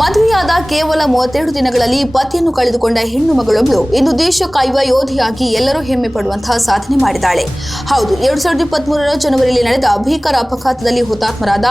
ಮದುವೆಯಾದ ಕೇವಲ ಮೂವತ್ತೆರಡು ದಿನಗಳಲ್ಲಿ ಪತಿಯನ್ನು ಕಳೆದುಕೊಂಡ ಹೆಣ್ಣು ಮಗಳೊಬ್ಬಳು ಇಂದು ದೇಶ ಕಾಯುವ ಯೋಧಿಯಾಗಿ ಎಲ್ಲರೂ ಹೆಮ್ಮೆ ಪಡುವಂತಹ ಸಾಧನೆ ಮಾಡಿದ್ದಾಳೆ. ಹೌದು, ಎರಡ್ ಸಾವಿರದ ಇಪ್ಪತ್ಮೂರರ ಜನವರಿಯಲ್ಲಿ ನಡೆದ ಭೀಕರ ಅಪಘಾತದಲ್ಲಿ ಹುತಾತ್ಮರಾದ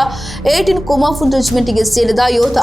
ಏಟಿನ್ ಕುಮಾಫುನ್ ರೆಜಿಮೆಂಟ್ಗೆ ಸೇರಿದ ಯೋಧ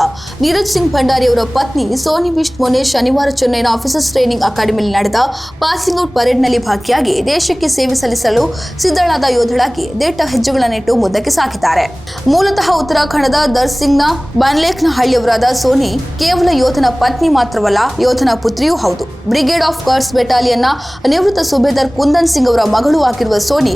ನೀರಜ್ ಸಿಂಗ್ ಭಂಡಾರಿ ಅವರ ಪತ್ನಿ ಸೋನಿ ಬಿಸ್ಟ್ ಮೊನ್ನೆ ಶನಿವಾರ ಚೆನ್ನೈನ ಆಫೀಸರ್ಸ್ ಟ್ರೈನಿಂಗ್ ಅಕಾಡೆಮಿಯಲ್ಲಿ ನಡೆದ ಪಾಸಿಂಗ್ ಔಟ್ ಪರೇಡ್ನಲ್ಲಿ ಭಾಗಿಯಾಗಿ ದೇಶಕ್ಕೆ ಸೇವೆ ಸಲ್ಲಿಸಲು ಸಿದ್ಧಳಾದ ಯೋಧಳಾಗಿ ದೇಟ ಹೆಜ್ಜೆಗಳನ್ನಿಟ್ಟು ಮುದ್ದಕ್ಕೆ ಸಾಕಿದ್ದಾರೆ ಮೂಲತಃ ಉತ್ತರಾಖಂಡದ ದರ್ಸಿಂಗ್ನ ಬಾನ್ಲೇಖ್ನ ಹಳ್ಳಿಯವರಾದ ಸೋನಿ ಕೇವಲ ಯೋಧನ ಪತ್ನಿ ಮಾತ್ರವಲ್ಲ, ಯೋಧನ ಪುತ್ರಿಯೂ ಹೌದು. ಬ್ರಿಗೇಡ್ ಆಫ್ ಕರ್ಸ್ ಬೆಟಾಲಿಯನ್ನ ನಿವೃತ್ತ ಸುಬೇದಾರ್ ಕುಂದನ್ ಸಿಂಗ್ ಅವರ ಮಗಳು ಆಗಿರುವ ಸೋನಿ,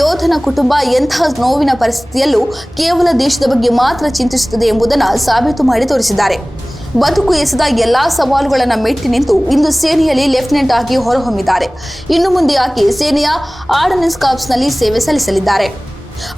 ಯೋಧನ ಕುಟುಂಬ ಎಂತಹ ನೋವಿನ ಪರಿಸ್ಥಿತಿಯಲ್ಲೂ ಕೇವಲ ದೇಶದ ಬಗ್ಗೆ ಮಾತ್ರ ಚಿಂತಿಸುತ್ತದೆ ಎಂಬುದನ್ನು ಸಾಬೀತು ಮಾಡಿ ತೋರಿಸಿದ್ದಾರೆ. ಬದುಕು ಎಸೆದ ಎಲ್ಲಾ ಸವಾಲುಗಳನ್ನು ಮೆಟ್ಟಿ ನಿಂತು ಇಂದು ಸೇನೆಯಲ್ಲಿ ಲೆಫ್ಟಿನೆಂಟ್ ಆಗಿ ಹೊರಹೊಮ್ಮಿದ್ದಾರೆ. ಇನ್ನು ಮುಂದೆ ಆಕೆ ಸೇನೆಯ ಆರ್ಡನೆನ್ಸ್ ಕಾಪ್ಸ್ನಲ್ಲಿ ಸೇವೆ ಸಲ್ಲಿಸಲಿದ್ದಾರೆ.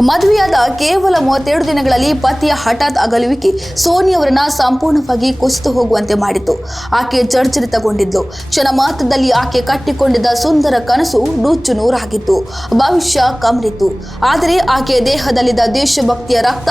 ಮದುವೆಯಾದ ಕೇವಲ ಮೂವತ್ತೆರಡು ದಿನಗಳಲ್ಲಿ ಪತಿಯ ಹಠಾತ್ ಅಗಲುವಿಕೆ ಸೋನಿಯವರನ್ನ ಸಂಪೂರ್ಣವಾಗಿ ಕುಸಿತು ಹೋಗುವಂತೆ ಮಾಡಿತು ಆಕೆ ಜರ್ಜರಿತಗೊಂಡಿದ್ಲು. ಕ್ಷಣ ಮಾತ್ರದಲ್ಲಿ ಆಕೆ ಕಟ್ಟಿಕೊಂಡಿದ್ದ ಸುಂದರ ಕನಸು ನುಚ್ಚು ನೂರಾಗಿತ್ತು. ಭವಿಷ್ಯ ಕಮರಿತು ಆದರೆ ಆಕೆಯ ದೇಹದಲ್ಲಿದ್ದ ದೇಶಭಕ್ತಿಯ ರಕ್ತ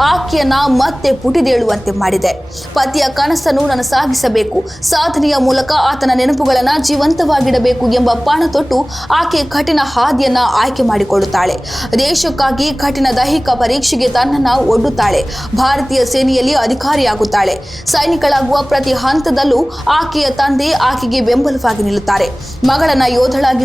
ಆಕೆಯನ್ನ ಮತ್ತೆ ಪುಟಿದೇಳುವಂತೆ ಮಾಡಿದೆ. ಪತಿಯ ಕನಸನ್ನು ನಾನು ಸಾಗಿಸಬೇಕು. ಸಾಧನೆಯ ಮೂಲಕ ಆತನ ನೆನಪುಗಳನ್ನ ಜೀವಂತವಾಗಿಡಬೇಕು ಎಂಬ ಪಣ ತೊಟ್ಟು ಆಕೆ ಕಠಿಣ ಹಾದಿಯನ್ನ ಆಯ್ಕೆ ಮಾಡಿಕೊಳ್ಳುತ್ತಾಳೆ. ದೇಶಕ್ಕಾಗಿ ಕಠಿಣ ದೈಹಿಕ ಪರೀಕ್ಷೆಗೆ ತನ್ನನ್ನು ಒಡ್ಡುತ್ತಾಳೆ. ಭಾರತೀಯ ಸೇನೆಯಲ್ಲಿ ಅಧಿಕಾರಿಯಾಗುತ್ತಾಳೆ. ಸೈನಿಕಳಾಗುವ ಪ್ರತಿ ಹಂತದಲ್ಲೂ ಆಕೆಯ ತಂದೆ ಆಕೆಗೆ ಬೆಂಬಲವಾಗಿ ನಿಲ್ಲುತ್ತಾರೆ. ಮಗಳನ್ನ ಯೋಧಳಾಗಿ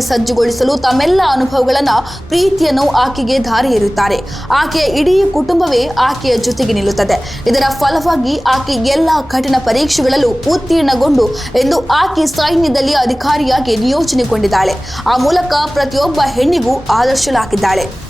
ಸಜ್ಜುಗೊಳಿಸಲು ತಮ್ಮೆಲ್ಲ ಅನುಭವಗಳನ್ನ ಪ್ರೀತಿಯನ್ನು ಆಕೆಗೆ ದಾರಿ ಎರೆಯುತ್ತಾರೆ. ಆಕೆಯ ಇಡೀ ಕುಟುಂಬವೇ ಆಕೆಯ ಜೊತೆಗೆ ನಿಲ್ಲುತ್ತದೆ. ಇದರ ಫಲವಾಗಿ ಆಕೆ ಎಲ್ಲ ಕಠಿಣ ಪರೀಕ್ಷೆಗಳಲ್ಲೂ ಉತ್ತೀರ್ಣಗೊಂಡು ಎಂದು ಆಕೆ ಸೈನ್ಯದಲ್ಲಿ ಅಧಿಕಾರಿಯಾಗಿ ನಿಯೋಜನೆಗೊಂಡಿದ್ದಾಳೆ. ಆ ಮೂಲಕ ಪ್ರತಿಯೊಬ್ಬ ಹೆಣ್ಣಿಗೂ ಆದರ್ಶಲಾಗಿದ್ದಾಳೆ